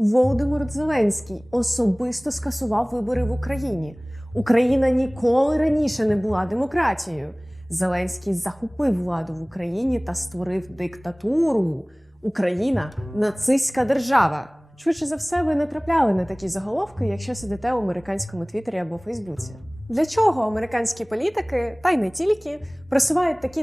Володимир Зеленський особисто скасував вибори в Україні. Україна ніколи раніше не була демократією. Зеленський захопив владу в Україні та створив диктатуру. Україна нацистська держава. Швидше за все, ви натрапляли на такі заголовки, якщо сидите у американському твіттері або Фейсбуці. Для чого американські політики, та й не тільки, просувають такі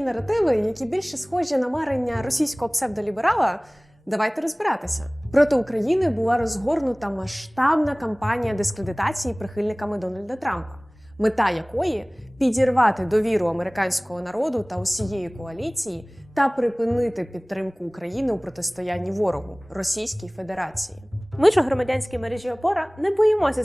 наративи, які більше схожі на марення російського псевдоліберала? Давайте розбиратися. Проти України була розгорнута масштабна кампанія дискредитації прихильниками Дональда Трампа, мета якої підірвати довіру американського народу та усієї коаліції та припинити підтримку України у протистоянні ворогу Російській Федерації. Ми ж у громадянській мережі опора не боїмося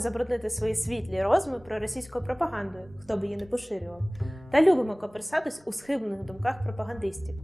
забруднити свої світлі розуми про російську пропаганду, хто б її не поширював, та любимо коперсатись у схиблених думках пропагандистів.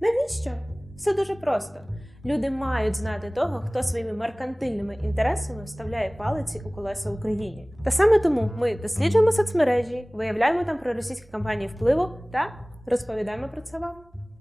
Навіщо? Все дуже просто. Люди мають знати того, хто своїми меркантильними інтересами вставляє палиці у колеса Україні. Та саме тому ми досліджуємо соцмережі, виявляємо там про російські кампанії впливу та розповідаємо про це вам.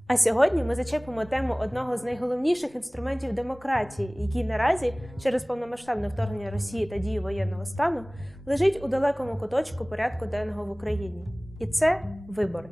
А сьогодні ми зачепимо тему одного з найголовніших інструментів демократії, який наразі через повномасштабне вторгнення Росії та дії воєнного стану лежить у далекому куточку порядку денного в Україні. І це вибори.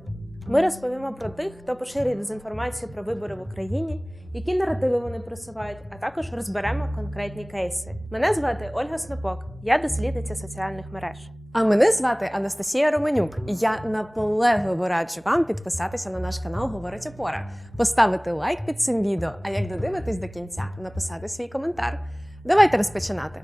Ми розповімо про тих, хто поширює дезінформацію про вибори в Україні, які наративи вони просувають, а також розберемо конкретні кейси. Мене звати Ольга Снопок, я дослідниця соціальних мереж. А мене звати Анастасія Романюк. Я наполегливо раджу вам підписатися на наш канал Говорить Опора, поставити лайк під цим відео, а як додивитись до кінця, написати свій коментар. Давайте розпочинати.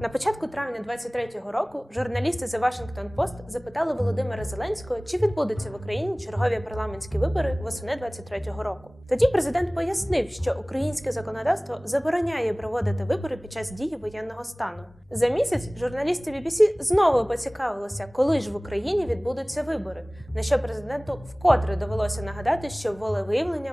На початку травня 23-го року журналісти The Washington Post запитали Володимира Зеленського, чи відбудуться в Україні чергові парламентські вибори восени 23-го року. Тоді президент пояснив, що українське законодавство забороняє проводити вибори під час дії воєнного стану. За місяць журналісти BBC знову поцікавилися, коли ж в Україні відбудуться вибори. На що президенту вкотре довелося нагадати, що волевиявлення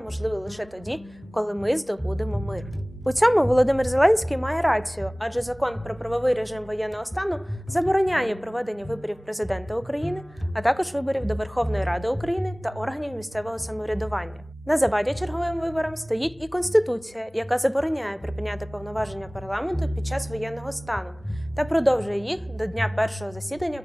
можливе лише тоді, коли ми здобудемо мир. У цьому Володимир Зеленський має рацію, адже закон про правовий режим воєнного стану забороняє проведення виборів президента України, а також виборів до Верховної Ради України та органів місцевого самоврядування. На заваді черговим виборам стоїть і конституція, яка забороняє припиняти повноваження парламенту під час воєнного стану та продовжує їх до дня першого засідання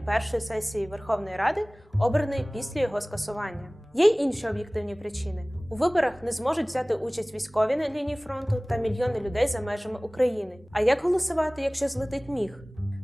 першої сесії Верховної Ради, обраної після його скасування. Є й інші об'єктивні причини. У виборах не зможуть взяти участь військові на лінії фронту та мільйони людей за межами України. А як голосувати, якщо злетить міг?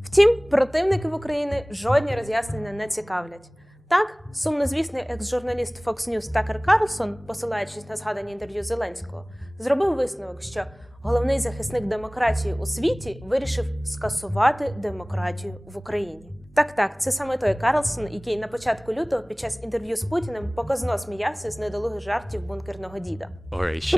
Втім, противників України жодні роз'яснення не цікавлять. Так, сумнозвісний екс-журналіст Fox News Такер Карлсон, посилаючись на згадані інтерв'ю Зеленського, зробив висновок, що головний захисник демократії у світі вирішив скасувати демократію в Україні. Так, так, це саме той Карлсон, який на початку лютого під час інтерв'ю з Путіним показно сміявся з недолугих жартів бункерного діда. Alright,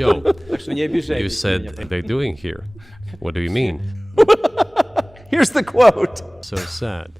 show. Так что не you said they're doing here. What do you mean? Here's the quote. So sad.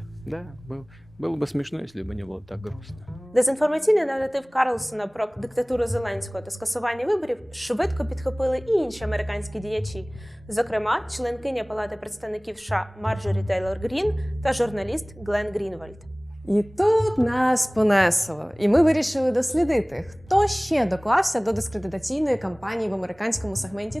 Да, был- было бы смешно, если бы не было так грустно. Дезінформаційний наратив Карлсона про диктатуру Зеленського та скасування виборів швидко підхопили і інші американські діячі, зокрема, членкиня Палати представників США Марджорі Тейлор Грін та журналіст Глен Грінвальд. І тут нас понесло, і ми вирішили дослідити, хто ще доклався до дискредитаційної кампанії в американському сегменті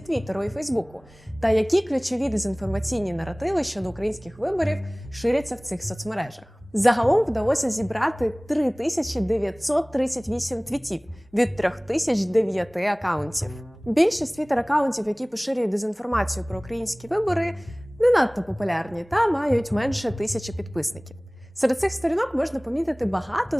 Твіттеру і Фейсбуку, та які ключові дезінформаційні наративи щодо українських виборів ширяться в цих соцмережах. Загалом вдалося зібрати 3938 твітів від 3009 акаунтів. Більшість твіттер-акаунтів, які поширюють дезінформацію про українські вибори, не надто популярні та мають менше тисячі підписників. Серед цих сторінок можна помітити багато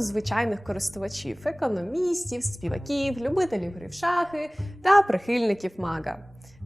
звичайних користувачів, економістів, співаків, любителів гри шахи та прихильників мага.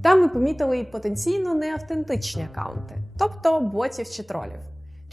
Там ми помітили і потенційно неавтентичні акаунти, тобто ботів чи тролів.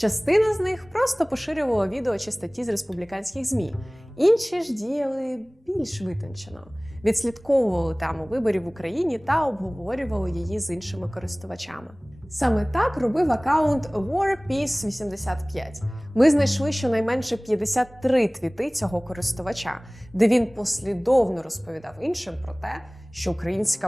Частина з них просто поширювала відео чи статті з республіканських ЗМІ, інші ж діяли більш витончено, відслідковували тему виборів в Україні та обговорювали її з іншими користувачами. Саме так робив аккаунт WarPeace85. Ми знайшли щонайменше 53 твіти цього користувача, де він послідовно розповідав іншим про те, що українська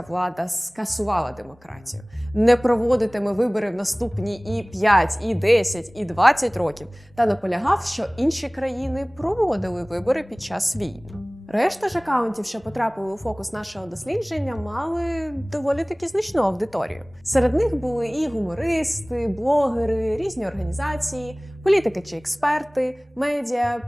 влада скасувала демократію, не проводитиме вибори в наступні і 5, і 10, і 20 років, та наполягав, що інші країни проводили вибори під час війн. Решта ж акаунтів, що потрапили у фокус нашого дослідження, мали доволі таки значну аудиторію. Серед них були і гумористи, блогери, різні організації, політики чи експерти, медіа,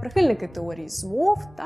прихильники теорії змов та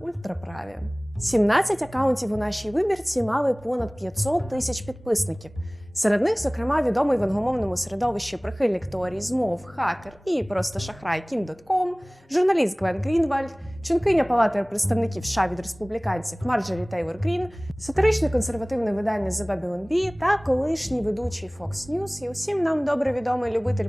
ультраправі. 17 акаунтів у нашій вибірці мали понад 500 тисяч підписників. Серед них, зокрема, відомий в англомовному середовищі прихильник теорії змов, хакер і просто шахрай Кім.ком, журналіст Гвен Грінвальд, членкиня палати представників США від республіканців Марджорі Тейлор Грін, сатиричне консервативне видання The Babylon Bee та колишній ведучий Fox News і усім нам добре відомий любитель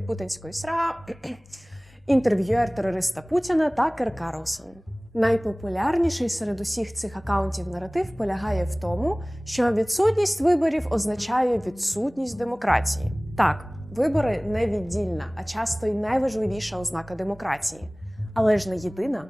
путінської сра, інтерв'юер терориста Путіна Такер Карлсон. Найпопулярніший серед усіх цих акаунтів наратив полягає в тому, що відсутність виборів означає відсутність демократії. Так, вибори не віддільна, а часто й найважливіша ознака демократії, але ж не єдина.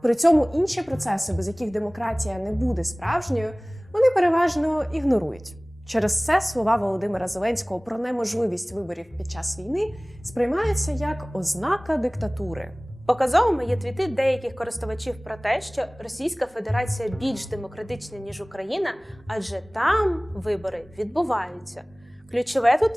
При цьому інші процеси, без яких демократія не буде справжньою, вони переважно ігнорують. Через це слова Володимира Зеленського про неможливість виборів під час війни сприймаються як ознака диктатури. Показовими є твіти деяких користувачів про те, що Російська Федерація більш демократична ніж Україна, адже там вибори відбуваються. Ключове тут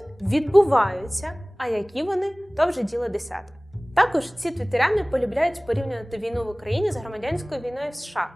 відбуваються, а які вони то вже діло десяте. Також ці твіттеряни полюбляють порівнювати війну в Україні з громадянською війною в США.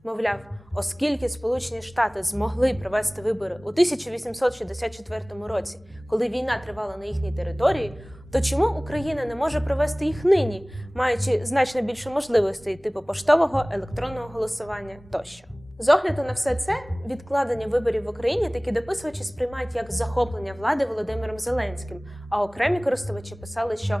Мовляв, оскільки Сполучені Штати змогли провести вибори у 1864 році, коли війна тривала на їхній території, то чому Україна не може провести їх нині, маючи значно більше можливостей типу поштового, електронного голосування тощо? З огляду на все це, відкладення виборів в Україні такі дописувачі сприймають як захоплення влади Володимиром Зеленським, а окремі користувачі писали, що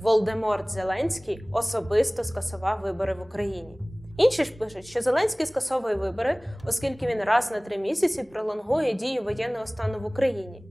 Волдеморт Зеленський особисто скасував вибори в Україні. Інші ж пишуть, що Зеленський скасовує вибори, оскільки він раз на три місяці пролонгує дію воєнного стану в Україні.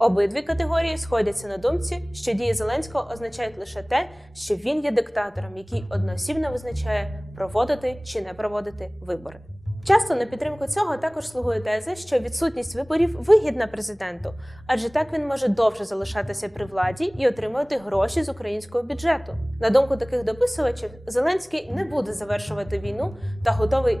Обидві категорії сходяться на думці, що дії Зеленського означають лише те, що він є диктатором, який одноосібно визначає проводити чи не проводити вибори. Часто на підтримку цього також слугує теза, що відсутність виборів вигідна президенту, адже так він може довше залишатися при владі і отримувати гроші з українського бюджету. На думку таких дописувачів, Зеленський не буде завершувати війну та готовий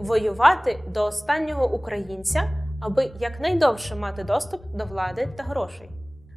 воювати до останнього українця, аби якнайдовше мати доступ до влади та грошей.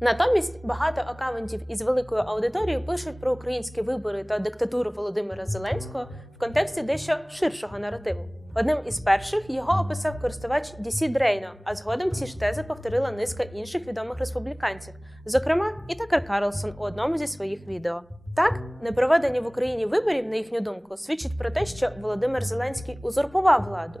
Натомість багато акаунтів із великою аудиторією пишуть про українські вибори та диктатуру Володимира Зеленського в контексті дещо ширшого наративу. Одним із перших його описав користувач DC Дрейно, а згодом ці ж тези повторила низка інших відомих республіканців, зокрема і Такер Карлсон у одному зі своїх відео. Так, непроведення в Україні виборів, на їхню думку, свідчить про те, що Володимир Зеленський узурпував владу.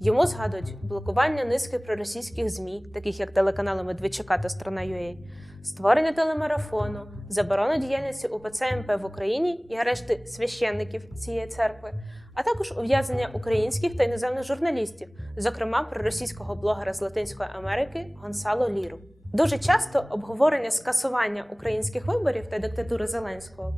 Йому згадують блокування низки проросійських ЗМІ, таких як телеканали Медведчука та Страна.ua, створення телемарафону, заборону діяльності УПЦ МП в Україні і арешти священників цієї церкви, а також ув'язнення українських та іноземних журналістів, зокрема проросійського блогера з Латинської Америки Гонсало Ліру. Дуже часто обговорення скасування українських виборів та диктатури Зеленського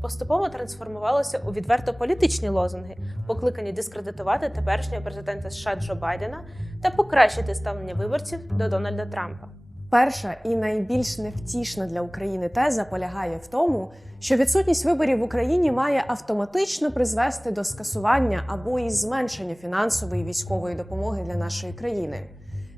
поступово трансформувалося у відверто політичні лозунги, покликані дискредитувати теперішнього президента США Джо Байдена та покращити ставлення виборців до Дональда Трампа. Перша і найбільш невтішна для України теза полягає в тому, що відсутність виборів в Україні має автоматично призвести до скасування або і зменшення фінансової військової допомоги для нашої країни.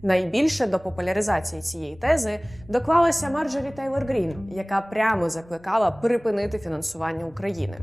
Найбільше до популяризації цієї тези доклалася Марджорі Тейлор Грін, яка прямо закликала припинити фінансування України.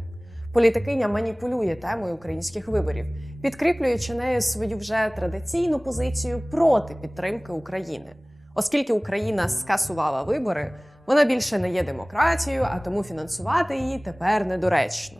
Політикиня маніпулює темою українських виборів, підкріплюючи нею свою вже традиційну позицію проти підтримки України. Оскільки Україна скасувала вибори, вона більше не є демократією, а тому фінансувати її тепер недоречно.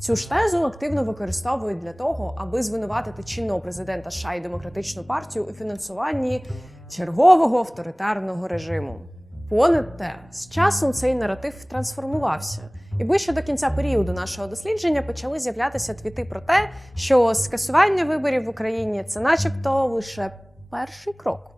Цю ж тезу активно використовують для того, аби звинуватити чинного президента США і демократичну партію у фінансуванні чергового авторитарного режиму. Понад те, з часом цей наратив трансформувався, і ближче до кінця періоду нашого дослідження почали з'являтися твіти про те, що скасування виборів в Україні це, начебто, лише перший крок,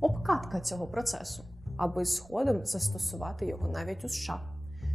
обкатка цього процесу, аби згодом застосувати його навіть у США.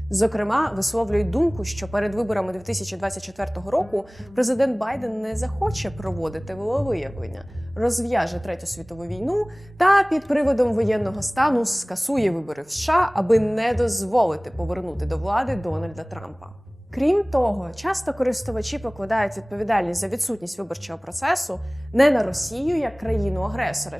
Зокрема, висловлюють думку, що перед виборами 2024 року президент Байден не захоче проводити волевиявлення, розв'яже третю світову війну та під приводом воєнного стану скасує вибори в США, аби не дозволити повернути до влади Дональда Трампа. Крім того, часто користувачі покладають відповідальність за відсутність виборчого процесу не на Росію як країну-агресора,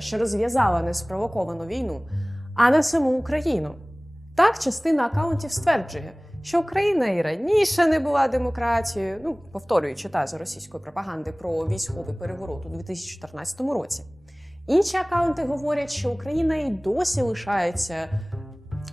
що розв'язала неспровоковану війну, а на саму Україну. Так, частина акаунтів стверджує, що Україна і раніше не була демократією, ну повторюючи тазу російської пропаганди про військовий переворот у 2014 році. Інші акаунти говорять, що Україна і досі лишається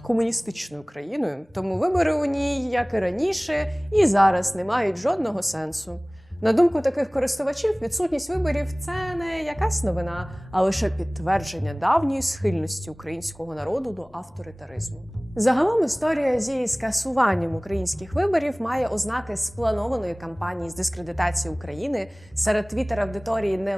комуністичною країною, тому вибори у ній, як і раніше, і зараз не мають жодного сенсу. На думку таких користувачів, відсутність виборів це не якась новина, а лише підтвердження давньої схильності українського народу до авторитаризму. Загалом історія зі скасуванням українських виборів має ознаки спланованої кампанії з дискредитації України серед твіттер аудиторії не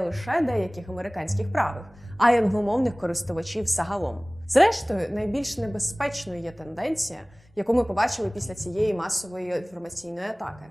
лише деяких американських правих, а й англомовних користувачів загалом. Зрештою, найбільш небезпечною є тенденція, яку ми побачили після цієї масової інформаційної атаки.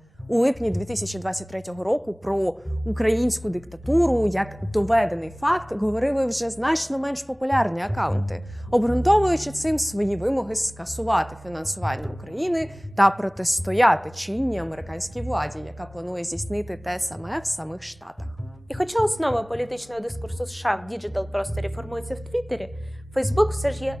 У липні 2023 року про українську диктатуру як доведений факт говорили вже значно менш популярні акаунти, обґрунтовуючи цим свої вимоги скасувати фінансування України та протистояти чинній американській владі, яка планує здійснити те саме в самих Штатах. І хоча основа політичного дискурсу США в діджитал просторі формується в Твіттері, Фейсбук все ж є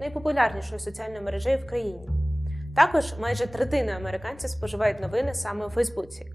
найпопулярнішою соціальною мережею в країні. Також майже третина американців споживають новини саме у Фейсбуці.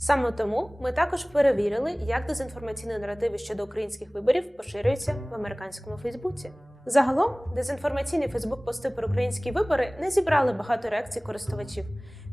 Саме тому ми також перевірили, як дезінформаційні наративи щодо українських виборів поширюються в американському Фейсбуці. Загалом, дезінформаційні Фейсбук-пости про українські вибори не зібрали багато реакцій користувачів.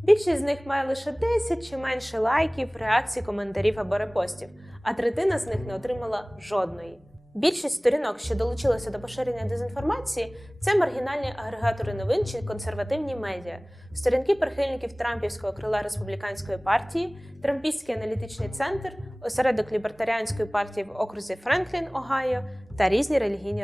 Більшість з них має лише 10 чи менше лайків, реакцій, коментарів або репостів, а третина з них не отримала жодної. Більшість сторінок, що долучилися до поширення дезінформації, це маргінальні агрегатори новин чи консервативні медіа, сторінки прихильників Трампівського крила республіканської партії, Трампістський аналітичний центр, осередок лібертаріанської партії в окрузі Френклін, Огайо та різні релігійні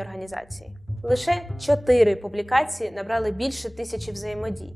організації. Лише чотири публікації набрали більше тисячі взаємодій.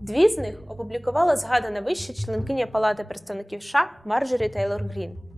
Дві з них опублікувала згадана вище членкиня Палати представників США Марджорі Тейлор Грін.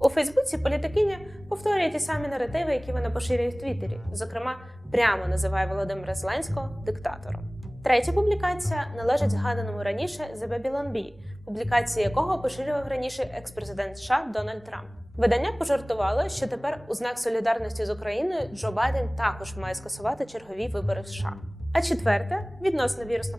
У Фейсбуці політикиня повторює ті самі наративи, які вона поширює в Твіттері. Зокрема, прямо називає Володимира Зеленського диктатором. Третя публікація належить згаданому раніше The Babylon Bee, публікації якого поширював раніше екс-президент США Дональд Трамп. Видання пожартувало, що тепер у знак солідарності з Україною Джо Байден також має скасувати чергові вибори в США. А четверта, відносно вірусна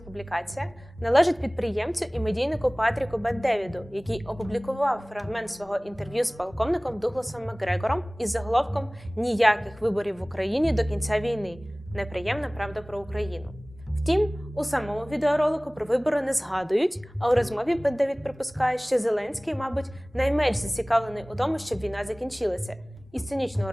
публікація, належить підприємцю і медійнику Патріку Бет-Девіду, який опублікував фрагмент свого інтерв'ю з полковником Дугласом Макгрегором із заголовком Ніяких виборів в Україні до кінця війни. Неприємна правда про Україну. Втім, у самому відеоролику про вибори не згадують, а у розмові Бет-Девід припускає, що Зеленський, мабуть, найменш зацікавлений у тому, щоб війна закінчилася, і з цинічного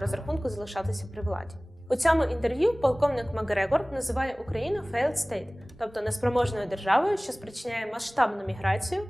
розрахунку залишатися при владі. У цьому інтерв'ю полковник Макгрегор називає Україну failed state, тобто неспроможною державою, що спричиняє масштабну міграцію.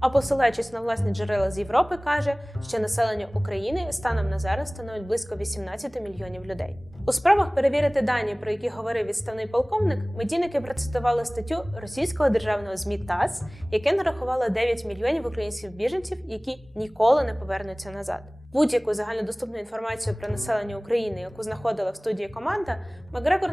А посилаючись на власні джерела з Європи, каже, що населення України станом на зараз становить близько 18 мільйонів людей. У справах перевірити дані, про які говорив відставний полковник, медійники процитували статтю російського державного ЗМІ ТАСС, яке нарахувало 9 мільйонів українських біженців, які ніколи не повернуться назад. Будь-яку загальнодоступну інформацію про населення України, яку знаходила в студії команда, Макгрегор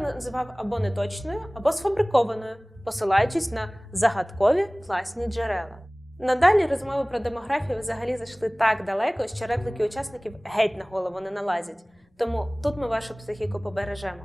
називав або неточною, або сфабрикованою, посилаючись на загадкові власні джерела. Надалі розмови про демографію взагалі зайшли так далеко, що репліки учасників геть на голову не налазять. Тому тут ми вашу психіку побережемо.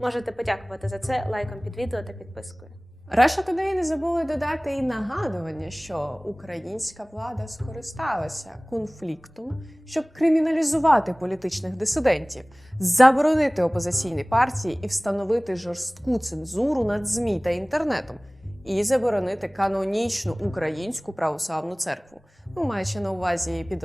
Можете подякувати за це лайком під відео та підпискою. Russia туди не забули додати і нагадування, що українська влада скористалася конфліктом, щоб криміналізувати політичних дисидентів, заборонити опозиційні партії і встановити жорстку цензуру над ЗМІ та інтернетом, і заборонити канонічну українську православну церкву. Ну, маючи на увазі під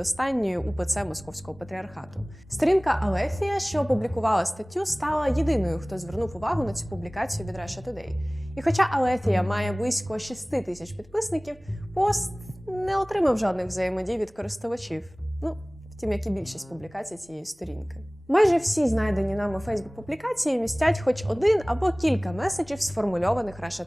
останньою УПЦ Московського патріархату. Сторінка Алефія, що опублікувала статтю, стала єдиною, хто звернув увагу на цю публікацію від Russia Today. І хоча Алефія має близько 6 тисяч підписників, пост не отримав жодних взаємодій від користувачів. Ну, втім, як і більшість публікацій цієї сторінки. Майже всі знайдені нами Facebook публікації містять хоч один або кілька меседжів, сформульованих Russia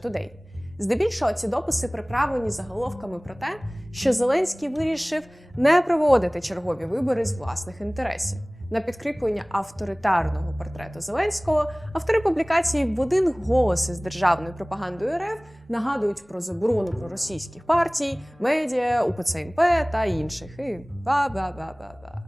Today. Здебільшого ці дописи приправлені заголовками про те, що Зеленський вирішив не проводити чергові вибори з власних інтересів. На підкріплення авторитарного портрету Зеленського автори публікації в один голос із державною пропагандою РФ нагадують про заборону проросійських партій, медіа, УПЦ МП та інших. І ба-ба-ба-ба-ба.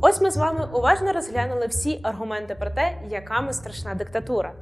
Ось ми з вами уважно розглянули всі аргументи про те, яка ми страшна диктатура.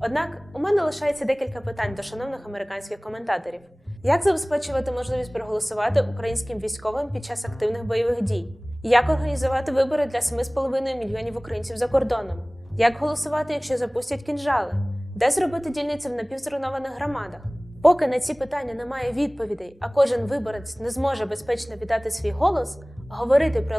Однак у мене лишається декілька питань до шановних американських коментаторів: як забезпечувати можливість проголосувати українським військовим під час активних бойових дій? Як організувати вибори для 7,5 мільйонів українців за кордоном? Як голосувати, якщо запустять кінжали? Де зробити дільниці в напівзруйнованих громадах? Поки на ці питання немає відповідей, а кожен виборець не зможе безпечно віддати свій голос, говорити про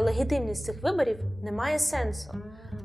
легітимність цих виборів немає сенсу.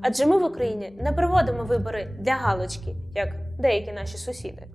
Адже ми в Україні не проводимо вибори для галочки, як деякі наші сусіди.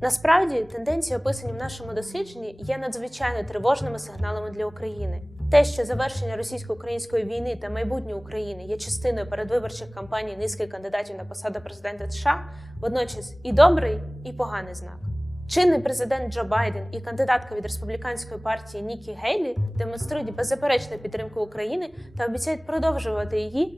Насправді, тенденції, описані в нашому дослідженні, є надзвичайно тривожними сигналами для України. Те, що завершення російсько-української війни та майбутнє України є частиною передвиборчих кампаній низки кандидатів на посаду президента США, водночас і добрий, і поганий знак. Чинний президент Джо Байден і кандидатка від республіканської партії Нікі Гейлі демонструють беззаперечну підтримку України та обіцяють продовжувати її,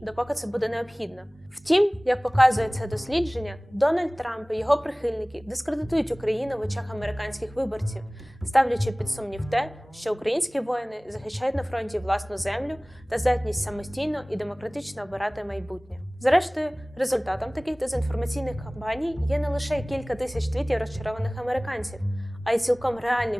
допоки це буде необхідно. Втім, як показує це дослідження, Дональд Трамп і його прихильники дискредитують Україну в очах американських виборців, ставлячи під сумнів те, що українські воїни захищають на фронті власну землю та здатність самостійно і демократично обирати майбутнє. Зрештою, результатом таких дезінформаційних кампаній є не лише кілька тисяч твітів розчарованих американців, а й цілком реальні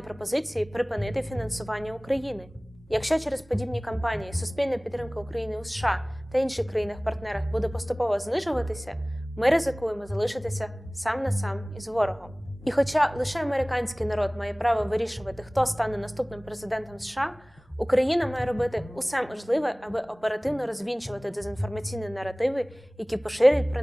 пропозиції припинити фінансування України. Якщо через подібні кампанії суспільна підтримка України у США та інших країнах-партнерах буде поступово знижуватися, ми ризикуємо залишитися сам на сам із ворогом. І хоча лише американський народ має право вирішувати, хто стане наступним президентом США, Україна має робити усе можливе, аби оперативно розвінчувати дезінформаційні наративи, які поширюють про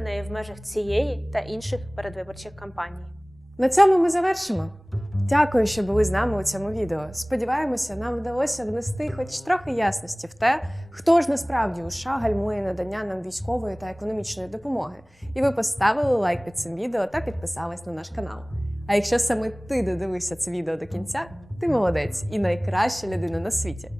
неї в межах цієї та інших передвиборчих кампаній. На цьому ми завершимо. Дякую, що були з нами у цьому відео. Сподіваємося, нам вдалося внести хоч трохи ясності в те, хто ж насправді у США гальмує надання нам військової та економічної допомоги. І ви поставили лайк під цим відео та підписались на наш канал. А якщо саме ти додивився це відео до кінця, ти молодець і найкраща людина на світі.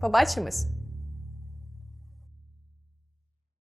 Побачимось!